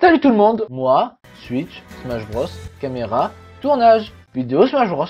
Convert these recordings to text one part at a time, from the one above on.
Salut tout le monde, moi, Switch, Smash Bros, caméra, tournage, vidéo Smash Bros.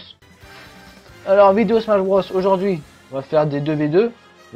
Alors vidéo Smash Bros aujourd'hui, on va faire des 2v2,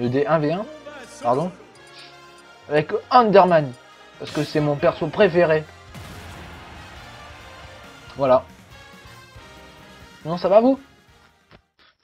euh, des 1v1, pardon, avec Underman, parce que c'est mon perso préféré. Voilà. Non, ça va vous?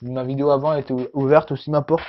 Ma vidéo avant était ouverte aussi ma porte.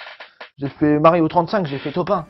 J'ai fait Mario 35, j'ai fait top 1.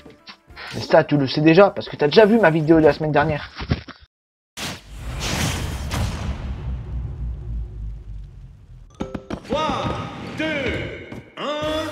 Mais ça, tu le sais déjà, parce que t'as déjà vu ma vidéo de la semaine dernière.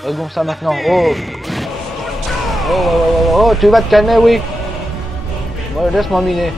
1. Regon ça maintenant. Oh. Oh, oh, oh, oh, tu vas te calmer, oui. Laisse-moi miner.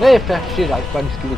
Mais faire chier, j'arrive pas à m'esquiver.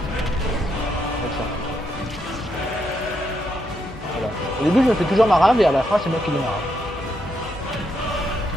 Voilà. Au début, je me fais toujours ma rave et à la fin, c'est moi qui les marave.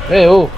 Eh oh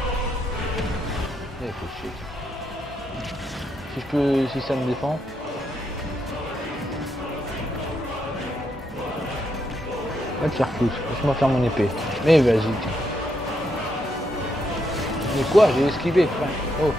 Eh, fais chier. Si je peux, si ça me défend. Va te faire foutre, laisse-moi faire mon épée. Mais vas-y. Mais quoi J'ai esquivé, frère. Oh.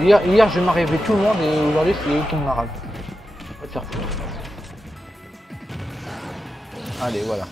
Hier, hier je m'arrivais tout le monde et aujourd'hui c'est eux qui me m'arrivent. Va te faire foutre. Allez, voilà.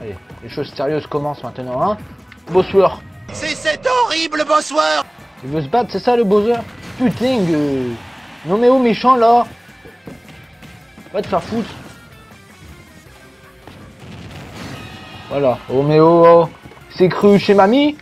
Allez, les choses sérieuses commencent maintenant, hein Bosser C'est cet horrible bossoir Il veut se battre, c'est ça le Bowser Putain euh... Non mais oh méchant là? Va te faire foutre Voilà, oh. C'est cru chez mamie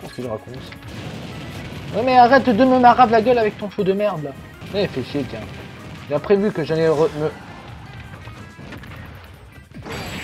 Qu'est-ce que je raconte Ouais mais arrête de me marave la gueule avec ton feu de merde là Eh fais chier tiens J'ai prévu que j'allais me...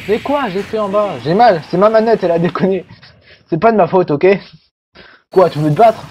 Mais quoi j'ai fait en bas J'ai mal, c'est ma manette, elle a déconné C'est pas de ma faute, ok Quoi, tu veux te battre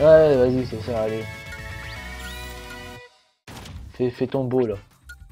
Ouais, vas-y, c'est ça, allez. Fais, fais ton beau, là.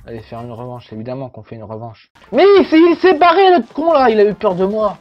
Allez, faire une revanche, évidemment qu'on fait une revanche. Mais il s'est barré, le con, là Il a eu peur de moi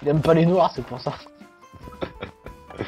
Il aime pas les noirs, c'est pour ça.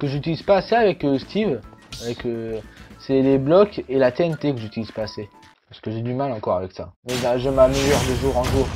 que j'utilise pas assez avec euh, Steve. Avec... euh, c'est les blocs et la TNT que j'utilise pas assez. Parce que j'ai du mal encore avec ça. Mais là, je m'améliore de jour en jour.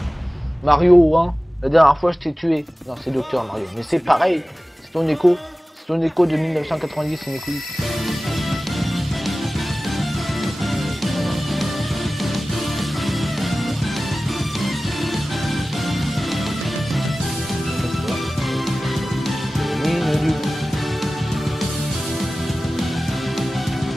Mario, hein La dernière fois, je t'ai tué. Non, c'est Docteur Mario. Mais c'est pareil. C'est ton écho. C'est ton écho de 1990, c'est une écho.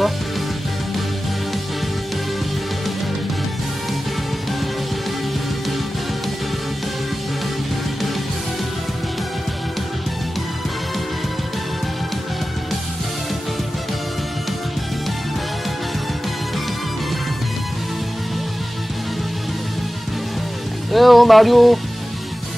À toi Eh oh Mario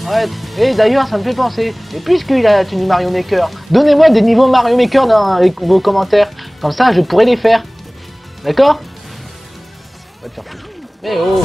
Arrête Et d'ailleurs ça me fait penser, et puisqu'il a la tenue Mario Maker, donnez-moi des niveaux Mario Maker dans vos commentaires, comme ça je pourrais les faire. D'accord? Va te faire foutre. Mais oh.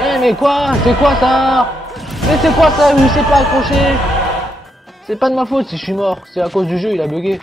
Eh mais quoi? C'est quoi ça? Mais c'est quoi ça? Il s'est pas accroché C'est pas de ma faute si je suis mort, c'est à cause du jeu, il a bugué.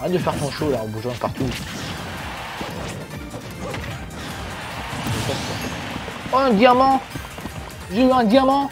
Arrête de faire ton show là en bougeant partout. Oh un diamant. J'ai eu un diamant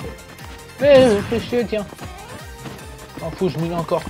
Mais euh, fais chier tiens M'en fous, je mine encore.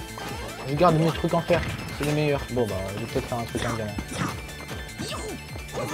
Je garde mes trucs en fer, c'est les meilleurs. Bon bah je vais peut-être faire un truc en diamant. Bah.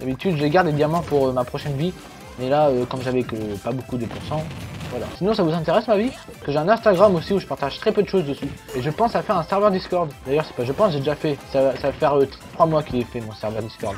D'habitude je garde les diamants pour euh, ma prochaine vie. Mais là, euh, comme j'avais que pas beaucoup de pourcents, voilà. Sinon ça vous intéresse ma vie? Que j'ai un Instagram aussi où je partage très peu de choses dessus. Et je pense à faire un serveur Discord. D'ailleurs c'est pas je pense, j'ai déjà fait. Ça, va- faire 3 mois qu'il est fait mon serveur Discord.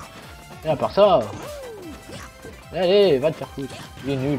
Et à part ça... euh, Allez, va te faire foutre. Il est nul.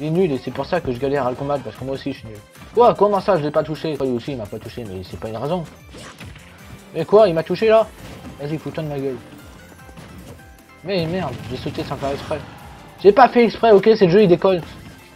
Il est nul et c'est pour ça que je galère à le combattre parce que moi aussi je suis nul. Quoi Comment ça je l'ai pas touché? Lui aussi il m'a pas touché mais c'est pas une raison. Mais quoi Il m'a touché là? Vas-y fous-toi de ma gueule. Mais merde, j'ai sauté sans faire exprès. J'ai pas fait exprès, ok c'est le jeu il déconne.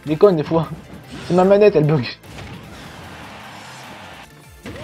Il déconne des fois. C'est ma manette elle bug.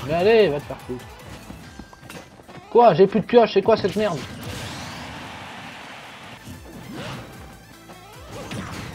Mais allez, va te faire foutre. Quoi J'ai plus de pioche, c'est quoi cette merde?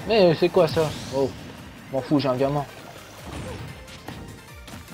Mais c'est quoi ça Oh, m'en fous, j'ai un diamant.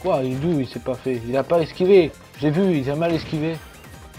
Quoi Il d'où il s'est pas fait? Il a pas esquivé. J'ai vu, il a mal esquivé.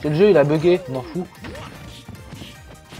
C'est le jeu, il a bugué, m'en fous.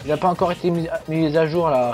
Il a pas encore été mis à, mis à jour là.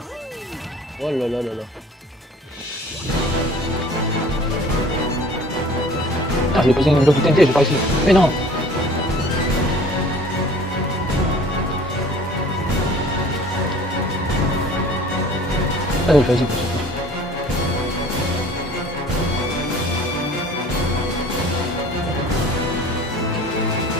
Oh là là là là. Ah, j'ai posé une bloc de TNT, j'ai pas réussi. Mais non Allez, vas-y,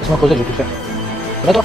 Laisse-moi creuser, j'ai pu le faire. Va toi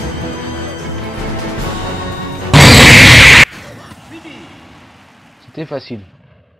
C'était facile.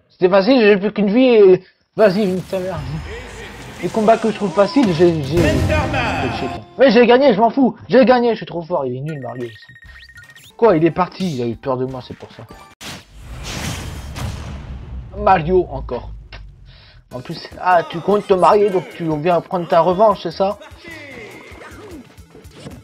C'était facile, j'ai plus qu'une vie et... Vas-y, une ta mère. Les combats que je trouve faciles, j'ai... j'ai- Mais j'ai gagné, je m'en fous. J'ai gagné, je suis trop fort. Il est nul, Mario. aussi. Quoi, il est parti. Il a eu peur de moi, c'est pour ça. Mario, encore. En plus, ah, tu comptes te marier, donc tu viens prendre ta revanche, c'est ça?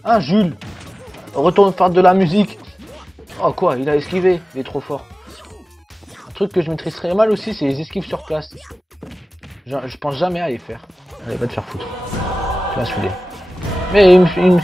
Ah, Jules. Retourne faire de la musique. Oh, quoi, il a esquivé. Il est trop fort. Un truc que je maîtrise mal aussi, c'est les esquives sur place. Je, pense jamais à les faire. Allez, va te faire foutre. Tu vas saouler. Mais il me.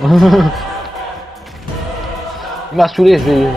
Il m'a saoulé, je vais...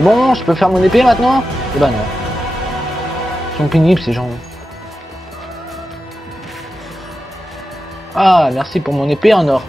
C'est bon, je peux faire mon épée maintenant Eh ben non. Ils sont pénibles ces gens. Ah, merci pour mon épée en or.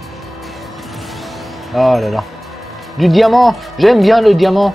Ah là là. Du diamant J'aime bien le diamant.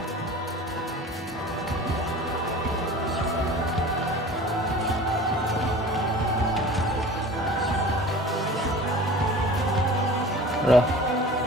Voilà.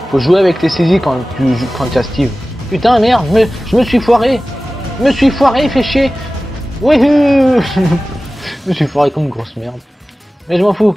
Faut jouer avec tes saisies quand tu joues- quand tu as Steve. Putain merde, je me, je me suis foiré. Je me suis foiré, fait chier. Oui. je me suis foiré comme une grosse merde. Mais je m'en fous.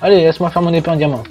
Allez, laisse-moi faire mon épée en diamant.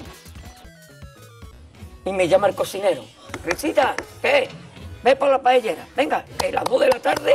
y me llama el cocinero. Risita, ¿qué? Ve por la paellera. Venga, que las 2 de la tarde,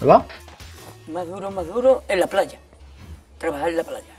Ça va? Más duro, más duro, en la playa. Trabajar en la playa.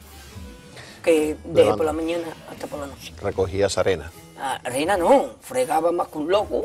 Que desde por la mañana hasta por la noche. Recogías arena. Ah, reina no, fregaba más que un loco.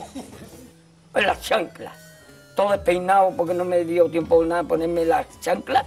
En las chanclas. Todo despeinado porque no me dio tiempo nada ponerme las chanclas.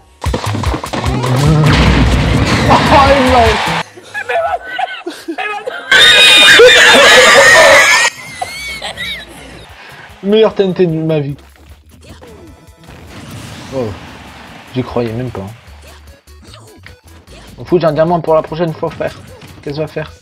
Meilleur TNT de ma vie. Oh. J'y croyais même pas. On fout, j'ai un diamant pour la prochaine fois faire. Qu'est-ce que va faire?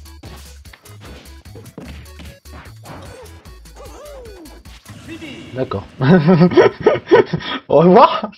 D'accord. Au revoir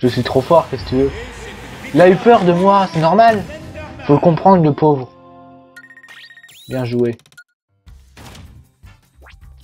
Je suis trop fort, qu'est-ce que tu veux? Il a eu peur de moi, c'est normal Faut le comprendre, le pauvre. Bien joué.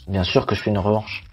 Bien sûr que je fais une revanche.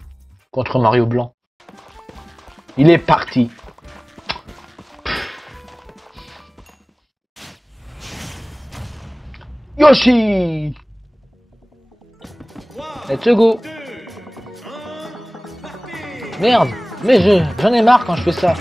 Contre Mario Blanc. Il est parti. Yoshi Let's go Merde Mais je j'en ai marre quand je fais ça.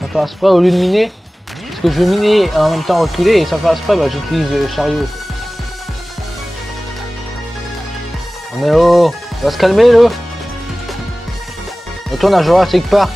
Ça passe pas au lieu de miner. Parce que je veux miner en même temps reculer et ça passe pas, bah j'utilise le chariot. Oh, mais oh, il va se calmer le. Retourne à Jurassic Park.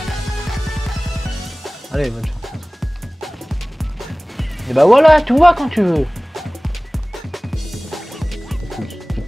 Allez, bonne chance. Et bah voilà, tu vois quand tu veux.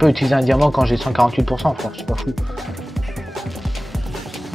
Utiliser un diamant quand j'ai 148%, frère, c'est pas fou.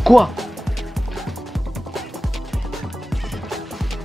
Quoi?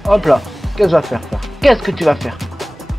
Hop là, qu'est-ce que tu vas faire, Qu'est-ce que tu vas faire?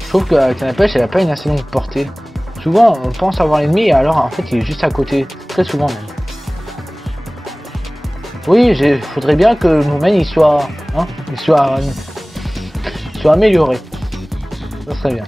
Je trouve que la pêche, elle a pas une assez longue portée. Souvent, on pense avoir l'ennemi et alors en fait, il est juste à côté. Très souvent même. Oui, il faudrait bien que mon main il soit, hein, soit, soit amélioré. Ça serait bien.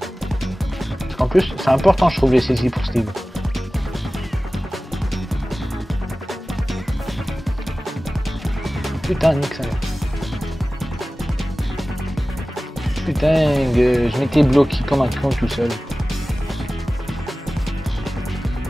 Qu'en plus, c'est important, je trouve, les saisies pour Steve. Putain, nique ça. Putain, euh, je m'étais bloqué comme un con tout seul.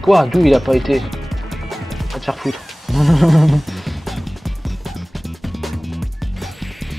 Quoi D'où il a pas été? Va te faire foutre.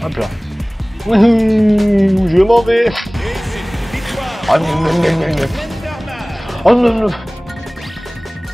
Hop là. Je m'en vais. Oh, non, non.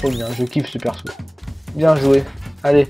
Oh bien, je kiffe ce perso. Bien joué. Allez,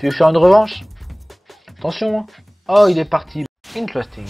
tu veux faire une revanche? Attention. hein. Oh, il est parti. Interesting.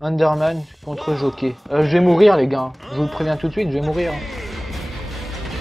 Underman contre Jockey. Euh, je vais mourir, les gars. Je vous le préviens tout de suite, je vais mourir.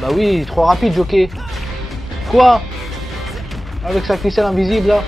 Bah oui, trop rapide, Jockey. Quoi? Avec sa ficelle invisible, là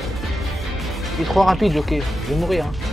Il est trop rapide, Jockey. Je vais mourir. hein.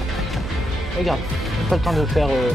Regarde, pas le temps de faire... euh,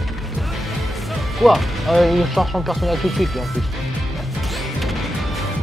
Quoi? Euh, Il sort son personnage tout de suite, lui, en plus.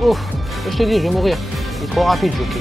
Ouf, je te dis, je vais mourir. Il est trop rapide, Jockey.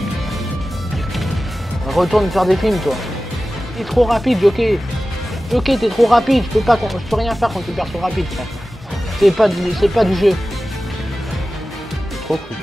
Retourne faire des films, toi. Il est trop rapide, Jockey. Jockey, t'es trop rapide. Je peux pas, je peux rien faire quand tu perds trop rapide, frère. C'est pas, pas du jeu. Trop cool.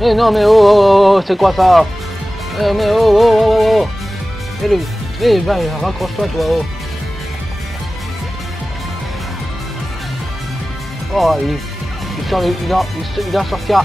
Mais non, mais oh, oh, oh, oh, c'est quoi ça? Euh, Mais oh, oh, oh, oh, oh. Mais va, raccroche-toi, toi, oh. Oh, il, il, sort, il, a, il, il sorti à.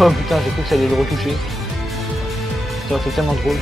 Oh putain, j'ai cru que ça allait le retoucher. Ça, c'est tellement drôle.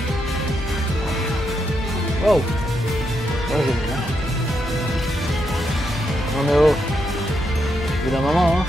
Wow. Ouais, j'aime bien. Non mais oh. C'est la maman, hein.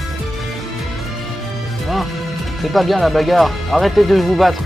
Hein C'est pas bien la bagarre. Arrêtez de vous battre.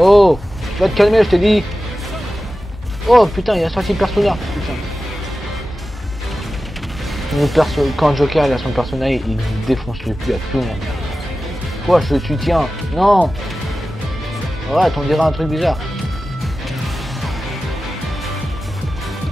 Oh Vas te calmer, je t'ai dit. Oh putain, il a sorti Persona. Putain. Le perso... Quand Joker il a son personnage, il défonce le cul à tout le monde. Quoi, je te tiens? Non Arrête, on dirait un truc bizarre.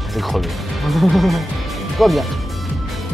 Je vais crever. pas bien.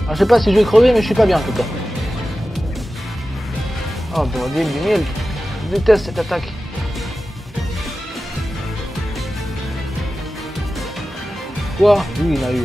Alors, je sais pas si je vais crever, mais je suis pas bien en tout cas. Oh bordel du miel. Je déteste cette attaque. Quoi Oui, il a eu.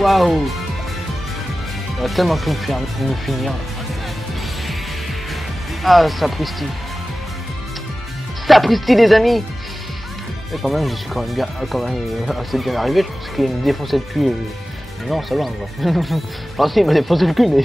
Waouh Il va tellement tout me finir. Ah, sapristi. Sapristi les amis Et quand même, je suis quand même bien, quand même euh, assez bien arrivé. Je pense qu'il me défonçait le cul. euh, mais Non, ça va, en vrai. enfin, si, il m'a défoncé le cul, mais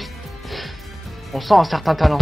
on sent un certain talent.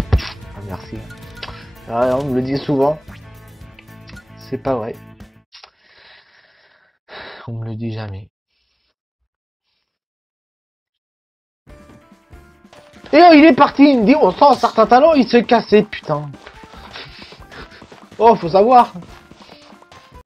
Ah, merci. Ah, on me le dit souvent. C'est pas vrai. On me le dit jamais. Et il est parti, il me dit on sent un certain talent, il se cassait, putain. Oh, faut savoir.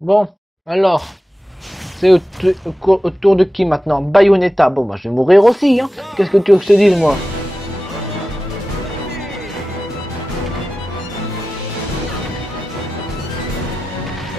Bon, alors. C'est au, tour de qui maintenant? Bayonetta. Bon, bah, je vais mourir aussi, hein. Qu'est-ce que tu veux que je te dise, moi?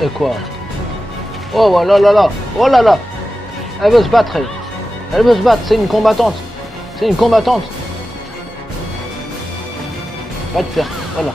Et quoi? Oh oh là là là Oh là là Elle veut se battre, elle. Elle veut se battre, c'est une combattante. C'est une combattante. Pas de faire, voilà.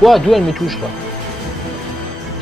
Quoi? D'où elle me touche là?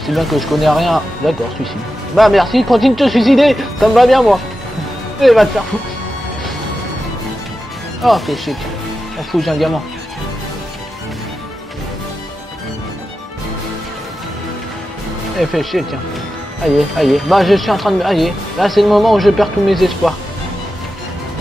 C'est bien que je connais rien. D'accord, suicide. Bah merci, continue de te suicider, ça me va bien moi. Et va te faire foutre. Oh, quel chic. On fout, j'ai un diamant. Eh, fait chier, tiens. Aïe, aïe. Bah, je suis en train de... Aïe. Là, c'est le moment où je perds tous mes espoirs.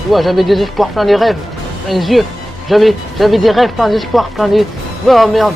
Tu vois, j'avais des espoirs plein les rêves, plein les yeux. J'avais, j'avais des rêves plein d'espoirs, plein des... Oh merde.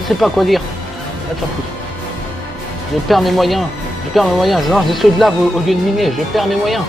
Je sais pas quoi dire. Va te faire foutre. Je perds mes moyens. Je perds mes moyens. Je lance des sauts de lave au, au lieu de miner. Je perds mes moyens.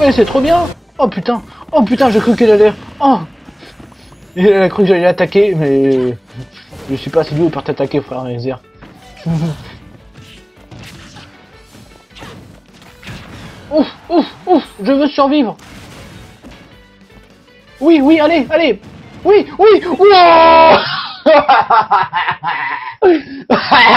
Ouais, c'est trop bien. Oh putain. Oh putain, j'ai cru qu'elle allait... Oh Elle a cru que j'allais l'attaquer, mais... Je suis pas assez doué pour t'attaquer, frère Nézir. ouf, ouf, ouf, je veux survivre. Oui, oui, allez, allez. Oui, oui,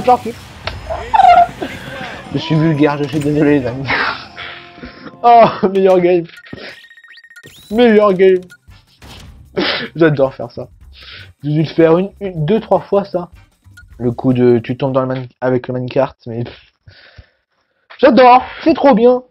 faire foutre. Je suis vulgaire, je suis désolé les amis. Oh, meilleur game. Meilleur game. J'adore faire ça. J'ai dû le faire une, une, deux, trois fois ça. Le coup de tu tombes dans le man avec le minecart, mais j'adore, c'est trop bien.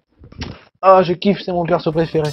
Ah, je kiffe, c'est mon perso préféré.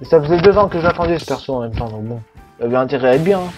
Et ça faisait deux ans que j'attendais ce perso en même temps, donc bon, il avait intérêt à être bien. hein.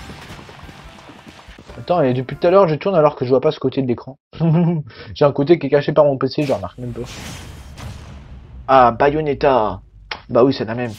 Attends, et depuis tout à l'heure, je tourne alors que je vois pas ce côté de l'écran. J'ai un côté qui est caché par mon PC, je remarque même pas. Ah, Bayonetta Bah oui, c'est la même.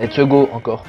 Let's go, encore.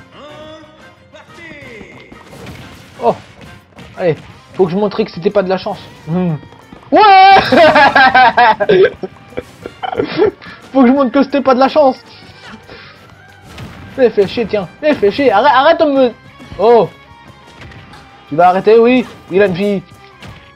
Oh Allez, faut que je montre que c'était pas de la chance. Hmm. Ouais Faut que je montre que c'était pas de la chance. Mais fais chier, tiens. Mais fais chier. Arrête, arrête me... Oh Tu vas arrêter, oui Oui, la fille.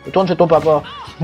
Retourne chez ton papa.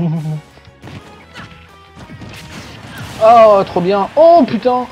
oh, trop bien. Oh, putain.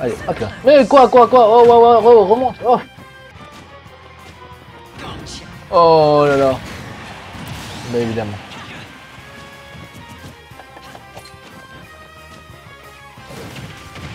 Allez, hop là. Mais quoi, quoi, quoi Oh, oh, oh, remonte. Oh. Oh là là. Bah évidemment.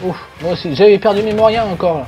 Ouf, moi aussi, j'avais perdu mes moyens encore là.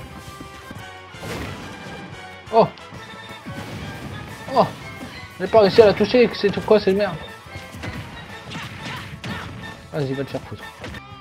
Oh Oh J'ai pas réussi à la toucher, c'est tout quoi, c'est merde. Vas-y, va te faire foutre.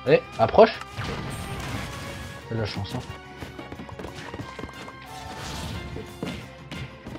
Allez, approche. La chance.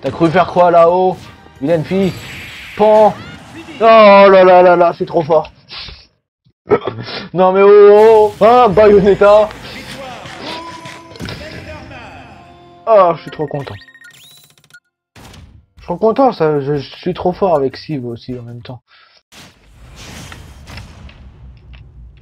T'as cru faire quoi là-haut Vilaine fille Pan Oh là là là là, c'est trop fort non mais oh oh, Hein Bayonetta Oh, je suis trop content. Je suis trop content, ça, je, suis trop fort avec Siv aussi en même temps.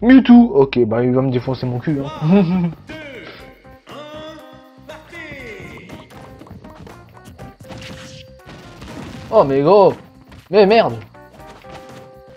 Mewtwo Ok, bah il va me défoncer mon cul. Hein. oh mais gros Mais merde.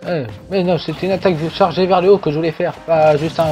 Eh, mais non, c'était une attaque chargée vers le haut que je voulais faire, pas juste un...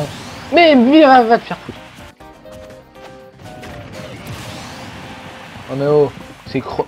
Mais va, va te faire foutre. Oh mais oh,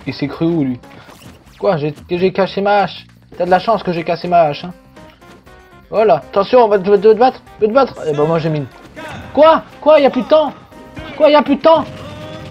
il s'est cru où lui? Quoi J'ai caché ma hache. T'as de la chance que j'ai cassé ma hache, hein. Voilà, attention, on va te, te, battre, te battre. Eh ben moi j'ai mine. Quoi? Quoi y a plus de temps? Quoi y a plus de temps?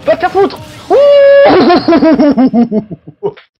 Va te faire foutre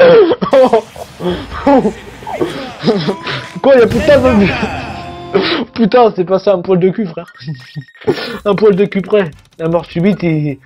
Quoi, y'a putain de... Putain, c'est passé un poil de cul, frère. un poil de cul près. La mort subite, et...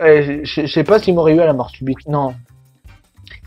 Eh, je sais pas s'il m'aurait eu à la mort subite. Non.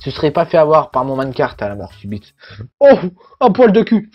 Je serais pas fait avoir par mon mancart à la mort subite. Oh, un poil de cul.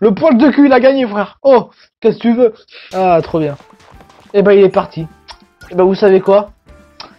Le poil de cul, il a gagné, frère. Oh, qu'est-ce que tu veux? Ah, trop bien. Eh ben, il est parti. Eh ben, vous savez quoi?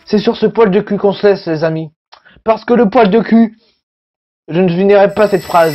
C'est sur ce poil de cul qu'on se laisse, les amis. Parce que le poil de cul, je ne finirai pas cette phrase.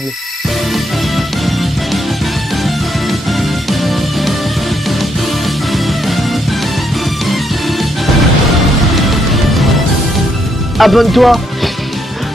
Abonne-toi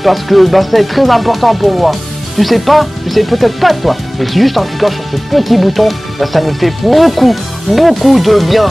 parce que bah, c'est très important pour moi. Tu sais pas, tu sais peut-être pas toi, mais juste en cliquant sur ce petit bouton, bah, ça me fait beaucoup, beaucoup de bien.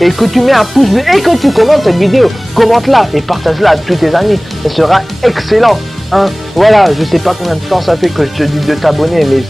Et que tu mets un pouce bleu et que tu commentes cette vidéo, commente-la et partage-la à tous tes amis. Ce sera excellent. Hein, voilà, je sais pas combien de temps ça fait que je te dis de t'abonner, mais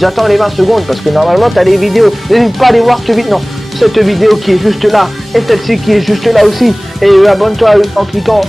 j'attends les 20 secondes parce que normalement tu as les vidéos. N'hésite pas à aller voir cette vidéo. Non, cette vidéo qui est juste là et celle-ci qui est juste là aussi. Et euh, abonne-toi en cliquant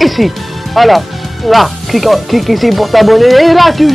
ici. Voilà, là, clique, clique ici pour t'abonner. Et là, tu,